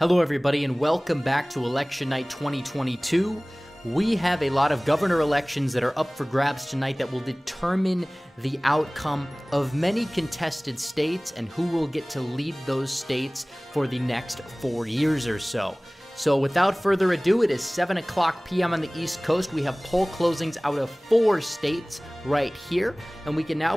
Hello, everybody, and welcome back to Election Night 2022. We have a lot of governor elections that are up for grabs tonight that will determine the outcome of many contested states and who will get to lead those states for the next four years or so. So, without further ado, it is 7 o'clock p.m. on the East Coast. We have poll closings out of four states right here, and we can now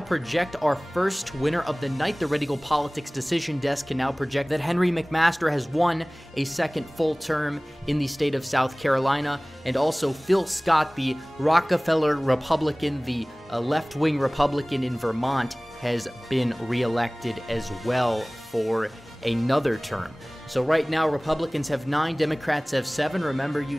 project our first winner of the night. The Red Eagle Politics Decision Desk can now project that Henry McMaster has won a second full term in the state of South Carolina, and also Phil Scott, the Rockefeller Republican, the uh, left wing Republican in Vermont, has been reelected as well for another term. So right now, Republicans have nine, Democrats have seven. Remember, you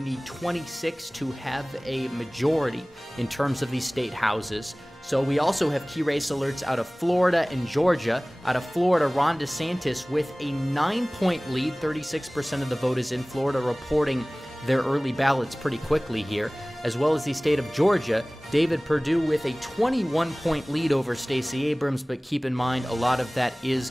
need 26 to have a majority in terms of these state houses. So we also have key race alerts out of Florida and Georgia. Out of Florida, Ron DeSantis with a nine point lead, 36% of the vote is in Florida, reporting their early ballots pretty quickly here, as well as the state of Georgia. David Perdue with a 21 point lead over Stacey Abrams, but keep in mind a lot of that is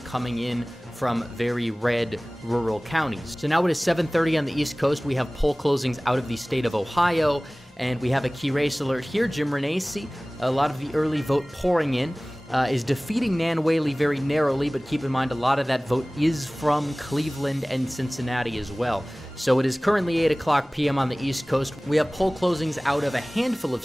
coming in from very red rural counties. So now it is 7:30 on the East Coast. We have poll closings out of the state of Ohio, and we have a key race alert here. Jim Renacci, a lot of the early vote pouring in. Uh, is defeating Nan Whaley very narrowly, but keep in mind a lot of that vote is from Cleveland and Cincinnati as well. So it is currently 8 o'clock p.m. on the East Coast. We have poll closings out of a handful of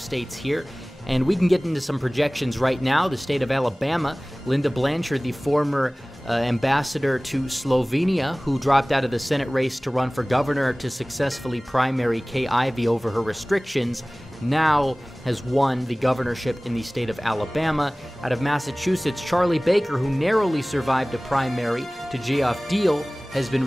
states here. And we can get into some projections right now. The state of Alabama, Lynda Blanchard, the former uh, ambassador to Slovenia, who dropped out of the Senate race to run for governor to successfully primary Kay Ivey over her restrictions, now has won the governorship in the state of Alabama. Out of Massachusetts, Charlie Baker, who narrowly survived a primary to Geoff Diehl, has been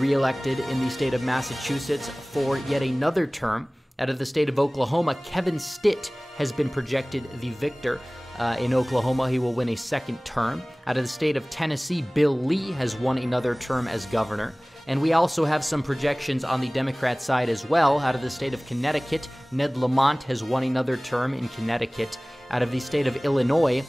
reelected in the state of Massachusetts for yet another term. Out of the state of Oklahoma, Kevin Stitt has been projected the victor. Uh, in Oklahoma, he will win a second term. Out of the state of Tennessee, Bill Lee has won another term as governor. And we also have some projections on the Democrat side as well. Out of the state of Connecticut, Ned Lamont has won another term in Connecticut. Out of the state of Illinois,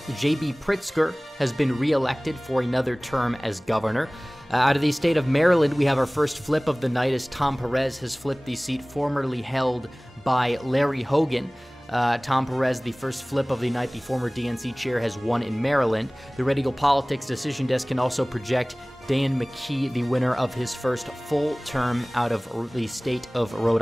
J.B. Pritzker has been reelected for another term as governor. Uh, out of the state of Maryland, we have our first flip of the night as Tom Perez has flipped the seat formerly held by Larry Hogan. Uh, Tom Perez, the first flip of the night, the former DNC chair, has won in Maryland. The Red Eagle Politics Decision Desk can also project Dan McKee, the winner of his first full term out of the state of Rhode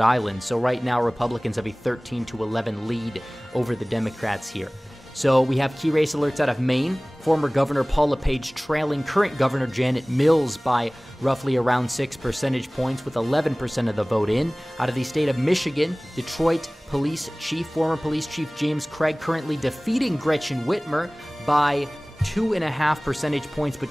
Island. So right now, Republicans have a 13 to 11 lead over the Democrats here. So we have key race alerts out of Maine. Former Governor Paul LePage trailing current Governor Janet Mills by roughly around 6 percentage points, with 11% of the vote in. Out of the state of Michigan, Detroit Police Chief, former Police Chief James Craig, currently defeating Gretchen Whitmer by two and a half percentage points, but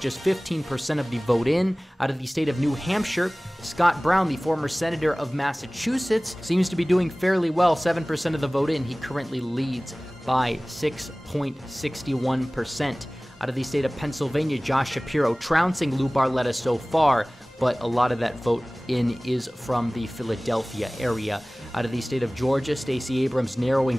just 15% of the vote in. Out of the state of New Hampshire, Scott Brown, the former senator of Massachusetts, seems to be doing fairly well, 7% of the vote in. He currently leads by 6.61%. Out of the state of Pennsylvania, Josh Shapiro trouncing Lou Barletta so far, but a lot of that vote in is from the Philadelphia area. Out of the state of Georgia, Stacey Abrams narrowing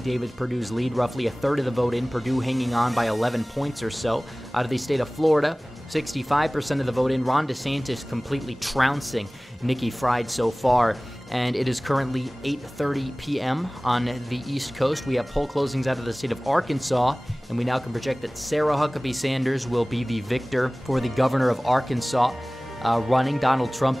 David Perdue's lead, roughly a third of the vote in, Perdue hanging on by 11 points or so. Out of the state of Florida, 65% of the vote in, Ron DeSantis completely trouncing Nikki Fried so far and it is currently 8:30 p.m. on the East Coast. We have poll closings out of the state of Arkansas, and we now can project that Sarah Huckabee Sanders will be the victor for the governor of Arkansas uh, running. Donald Trump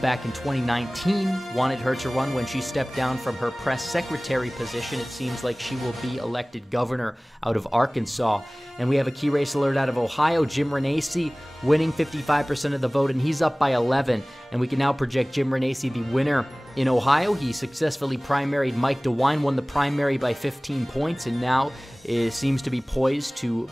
back in 2019 wanted her to run when she stepped down from her press secretary position. It seems like she will be elected governor out of Arkansas. And we have a key race alert out of Ohio. Jim Renacci winning 55% of the vote, and he's up by 11. And we can now project Jim Renacci the winner in Ohio. He successfully primaried Mike DeWine, won the primary by 15 points, and now is, seems to be poised to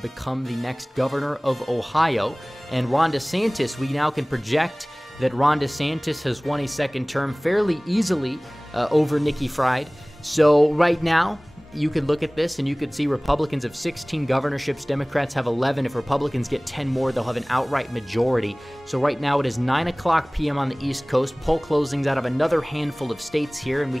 become the next governor of Ohio. And Ron DeSantis, we now can project that Ron DeSantis has won a second term fairly easily uh, over Nikki Fried. So right now, you could look at this and you could see Republicans have 16 governorships, Democrats have 11. If Republicans get 10 more, they'll have an outright majority. So right now it is 9 o'clock p.m. on the East Coast. Poll closings out of another handful of states here, and we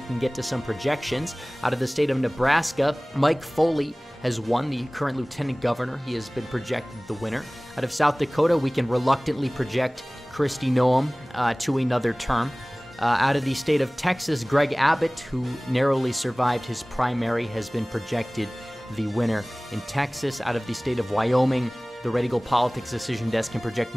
can get to some projections. Out of the state of Nebraska, Mike Foley has won the current lieutenant governor. He has been projected the winner. Out of South Dakota, we can reluctantly project Kristi Noem uh, to another term. Uh, out of the state of Texas, Greg Abbott, who narrowly survived his primary, has been projected the winner. In Texas, out of the state of Wyoming, the Red Eagle Politics Decision Desk can project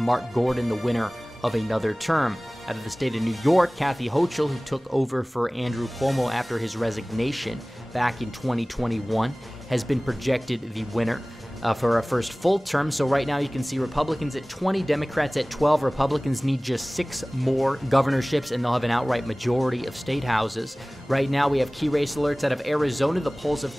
Mark Gordon the winner of another term. Out of the state of New York, Kathy Hochul, who took over for Andrew Cuomo after his resignation back in 2021, has been projected the winner uh, for a first full term. So right now you can see Republicans at 20, Democrats at 12. Republicans need just six more governorships and they'll have an outright majority of state houses. Right now we have key race alerts out of Arizona. The polls have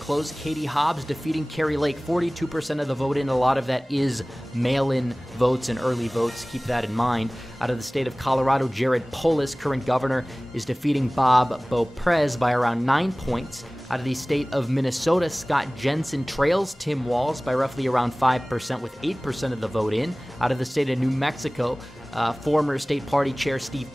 closed. Katie Hobbs defeating Kari Lake, 42% of the vote in. A lot of that is mail-in votes and early votes. Keep that in mind. Out of the state of Colorado, Jared Polis, current governor, is defeating Bob Beauprez by around nine points. Out of the state of Minnesota, Scott Jensen trails Tim Walz by roughly around 5%, with 8% of the vote in. Out of the state of New Mexico, uh, former state party chair Steve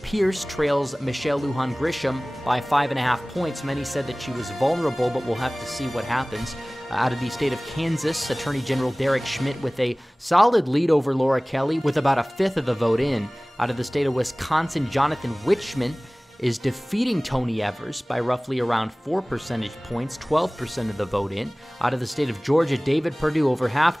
Pearce trails Michelle Lujan Grisham by five and a half points. Many said that she was vulnerable, but we'll have to see what happens. Uh, out of the state of Kansas, Attorney General Derek Schmidt with a solid lead over Laura Kelly with about a fifth of the vote in. Out of the state of Wisconsin, Jonathan Wichmann is defeating Tony Evers by roughly around 4 percentage points, 12% of the vote in. Out of the state of Georgia, David Perdue, over half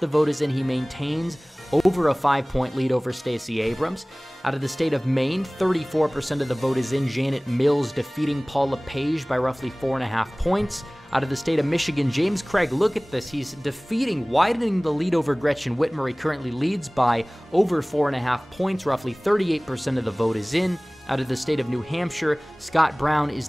the vote is in. He maintains over a five point lead over Stacey Abrams. Out of the state of Maine, 34% of the vote is in. Janet Mills defeating Paul LePage by roughly four and a half points. Out of the state of Michigan, James Craig, look at this. He's defeating, widening the lead over Gretchen Whitmer. He currently leads by over four and a half points. Roughly 38% of the vote is in. Out of the state of New Hampshire, Scott Brown is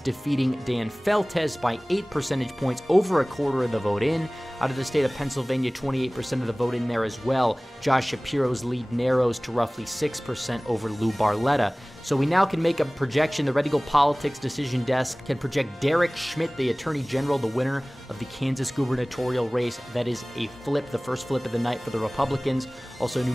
defeating Dan Feltes by 8 percentage points, over a quarter of the vote in. Out of the state of Pennsylvania, 28% of the vote in there as well. Josh Shapiro's lead narrows to roughly 6% over Lou Barletta. So we now can make a projection. The Red Eagle Politics Decision Desk can project Derek Schmidt, the Attorney General, the winner of the Kansas gubernatorial race. That is a flip, the first flip of the night for the Republicans. Also, New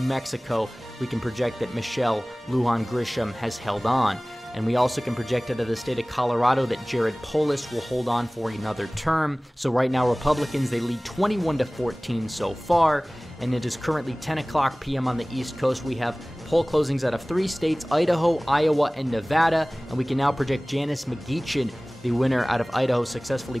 Mexico, we can project that Michelle Lujan Grisham has held on. And we also can project out of the state of Colorado that Jared Polis will hold on for another term. So right now, Republicans, they lead 21 to 14 so far. And it is currently 10 o'clock p.m. on the East Coast. We have poll closings out of three states Idaho, Iowa, and Nevada. And we can now project Janice McGeachin, the winner out of Idaho, successfully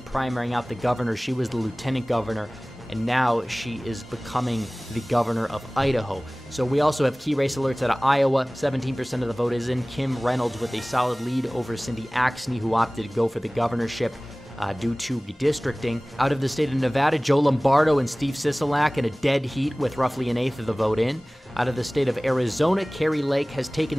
primarying out the governor. She was the lieutenant governor and now she is becoming the governor of Idaho. So we also have key race alerts out of Iowa. 17% of the vote is in. Kim Reynolds with a solid lead over Cindy Axne, who opted to go for the governorship. Uh, due to redistricting. Out of the state of Nevada, Joe Lombardo and Steve Sisolak in a dead heat with roughly an eighth of the vote in. Out of the state of Arizona, Kari Lake has taken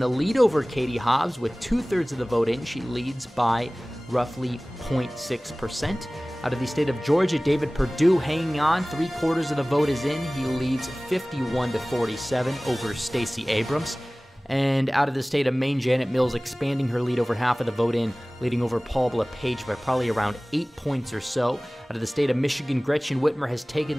the lead over Katie Hobbs with two thirds of the vote in. She leads by roughly 0.6%. Out of the state of Georgia, David Perdue hanging on. Three quarters of the vote is in. He leads 51 to 47 over Stacey Abrams. And out of the state of Maine, Janet Mills expanding her lead over half of the vote in, leading over Paul LePage by probably around eight points or so. Out of the state of Michigan, Gretchen Whitmer has taken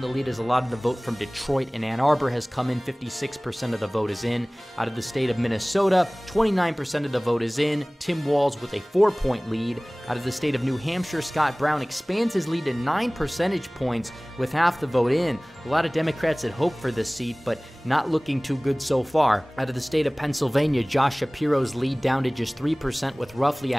the lead as a lot of the vote from Detroit and Ann Arbor has come in. 56% of the vote is in. Out of the state of Minnesota, 29% of the vote is in. Tim Walz with a four point lead. Out of the state of New Hampshire, Scott Brown expands his lead to nine percentage points with half the vote in. A lot of Democrats had hoped for this seat, but not looking too good so far. Out of the state of Pennsylvania, Josh Shapiro's lead down to just 3% with roughly a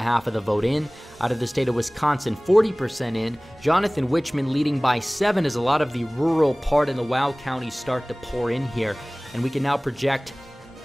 half of the vote in. Out of the state of Wisconsin, 40% in. Jonathan Wichmann leading by 7 as a lot of the rural part in the Wow County start to pour in here. And we can now project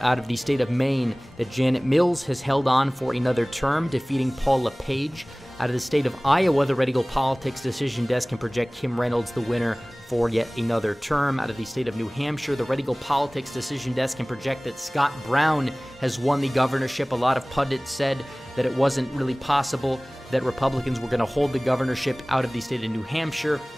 out of the state of Maine that Janet Mills has held on for another term, defeating Paul LePage. Out of the state of Iowa, the Red Eagle Politics Decision Desk can project Kim Reynolds the winner for yet another term. Out of the state of New Hampshire, the Red Eagle Politics Decision Desk can project that Scott Brown has won the governorship. A lot of pundits said that it wasn't really possible that Republicans were going to hold the governorship out of the state of New Hampshire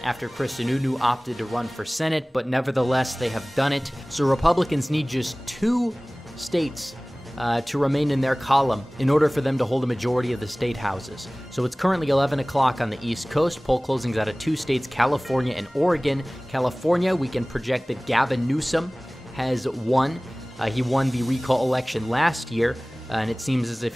after Chris Sununu opted to run for Senate, but nevertheless, they have done it. So Republicans need just two states uh, to remain in their column in order for them to hold a majority of the state houses. So it's currently 11 o'clock on the East Coast. Poll closings out of two states, California and Oregon. California, we can project that Gavin Newsom has won. Uh, he won the recall election last year. Uh, and it seems as if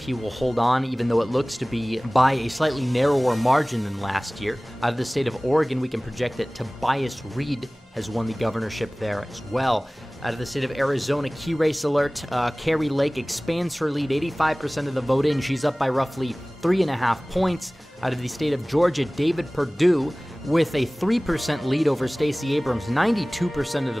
he will hold on, even though it looks to be by a slightly narrower margin than last year. Out of the state of Oregon, we can project that Tobias Read has won the governorship there as well. Out of the state of Arizona, key race alert. Uh, Kari Lake expands her lead, 85% of the vote in. She's up by roughly three and a half points. Out of the state of Georgia, David Perdue with a 3% lead over Stacey Abrams. 92% of the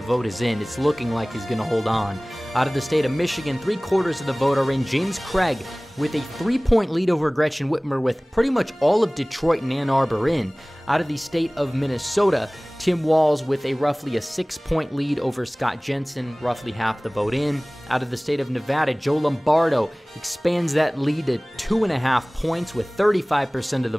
vote is in. It's looking like he's going to hold on. Out of the state of Michigan, three quarters of the vote are in. James Craig with a three point lead over Gretchen Whitmer, with pretty much all of Detroit and Ann Arbor in. Out of the state of Minnesota, Tim Walz with a roughly a six point lead over Scott Jensen, roughly half the vote in. Out of the state of Nevada, Joe Lombardo expands that lead to two and a half points with 35% of the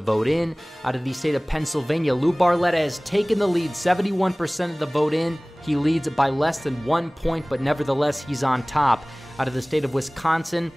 vote in. Out of the state of Pennsylvania, Lou Barletta has taken the lead, 71% of the vote in. He leads by less than one point, but nevertheless, he's on top. Out of the state of Wisconsin,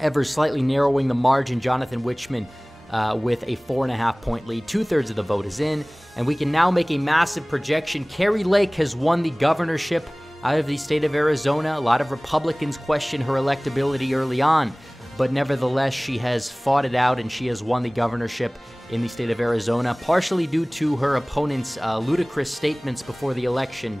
Evers slightly narrowing the margin, Jonathan Wichmann uh, with a four and a half point lead. Two thirds of the vote is in, and we can now make a massive projection. Kari Lake has won the governorship out of the state of Arizona. A lot of Republicans question her electability early on, but nevertheless, she has fought it out and she has won the governorship in the state of Arizona, partially due to her opponent's uh, ludicrous statements before the election,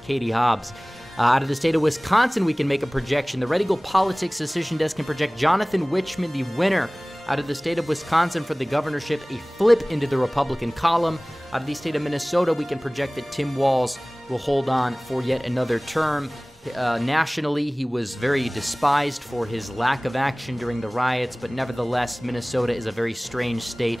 Katie Hobbs. Uh, out of the state of Wisconsin, we can make a projection. The Red Eagle Politics Decision Desk can project Jonathan Wichmann, the winner out of the state of Wisconsin for the governorship, a flip into the Republican column. Out of the state of Minnesota, we can project that Tim Walz will hold on for yet another term. Uh, nationally, he was very despised for his lack of action during the riots, but nevertheless, Minnesota is a very strange state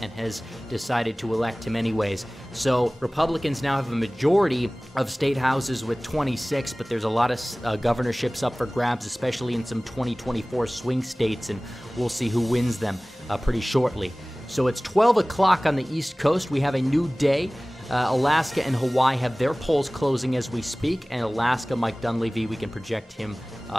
and has decided to elect him anyways. So, Republicans now have a majority of state houses with 26, but there's a lot of uh, governorships up for grabs, especially in some 2024 swing states, and we'll see who wins them uh, pretty shortly. So, it's 12 o'clock on the East Coast. We have a new day. Uh, Alaska and Hawaii have their polls closing as we speak, and Alaska, Mike Dunleavy, we can project him uh,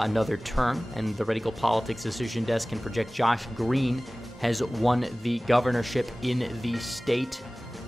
another term, and the Eagle Politics Decision Desk can project Josh Green has won the governorship in the state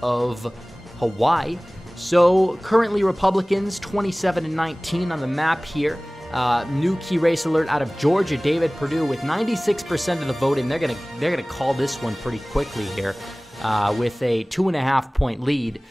of Hawaii. So currently, Republicans 27 and 19 on the map here. Uh, new key race alert out of Georgia, David Perdue with 96% of the vote, and they're gonna they're gonna call this one pretty quickly here, uh, with a two and a half point lead.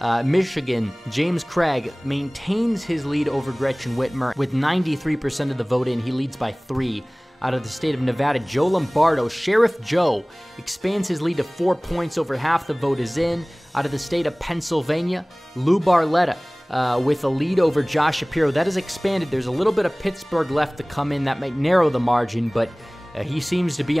Uh, Michigan, James Craig maintains his lead over Gretchen Whitmer with 93% of the vote in. He leads by three. Out of the state of Nevada, Joe Lombardo, Sheriff Joe, expands his lead to four points over half the vote is in. Out of the state of Pennsylvania, Lou Barletta uh, with a lead over Josh Shapiro. That has expanded. There's a little bit of Pittsburgh left to come in that might narrow the margin, but uh, he seems to be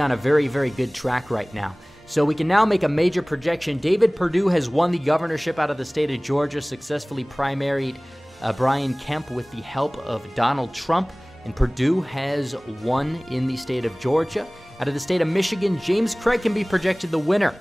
on a very, very good track right now. So we can now make a major projection. David Perdue has won the governorship out of the state of Georgia, successfully primaried uh, Brian Kemp with the help of Donald Trump. And Perdue has won in the state of Georgia. Out of the state of Michigan, James Craig can be projected the winner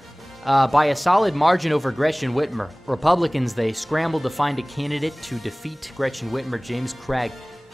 uh, by a solid margin over Gretchen Whitmer. Republicans, they scrambled to find a candidate to defeat Gretchen Whitmer. James Craig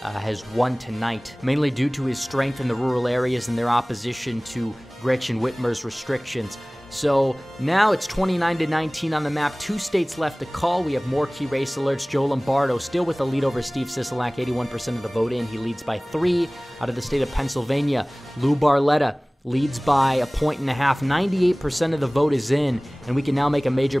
uh, has won tonight, mainly due to his strength in the rural areas and their opposition to Gretchen Whitmer's restrictions. So now it's 29 to 19 on the map. Two states left to call. We have more key race alerts. Joe Lombardo still with a lead over Steve Sisolak, 81% of the vote in. He leads by three. Out of the state of Pennsylvania, Lou Barletta leads by a point and a half. 98% of the vote is in, and we can now make a major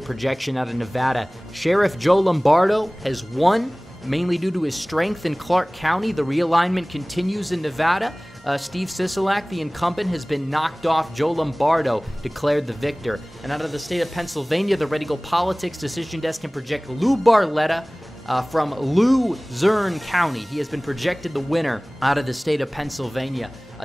projection out of Nevada. Sheriff Joe Lombardo has won mainly due to his strength in Clark County. The realignment continues in Nevada. Uh, Steve Sisolak, the incumbent, has been knocked off. Joe Lombardo declared the victor. And out of the state of Pennsylvania, the Red Eagle Politics Decision Desk can project Lou Barletta uh, from Luzerne County. He has been projected the winner out of the state of Pennsylvania. Uh,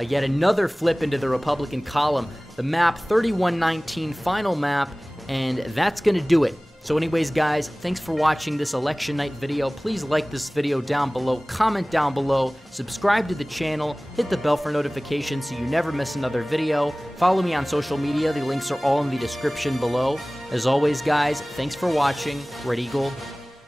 yet another flip into the Republican column. The map 3119 final map, and that's going to do it so anyways, guys, thanks for watching this election night video. Please like this video down below, comment down below, subscribe to the channel, hit the bell for notifications so you never miss another video. Follow me on social media. The links are all in the description below. As always, guys, thanks for watching. Red Eagle,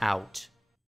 out.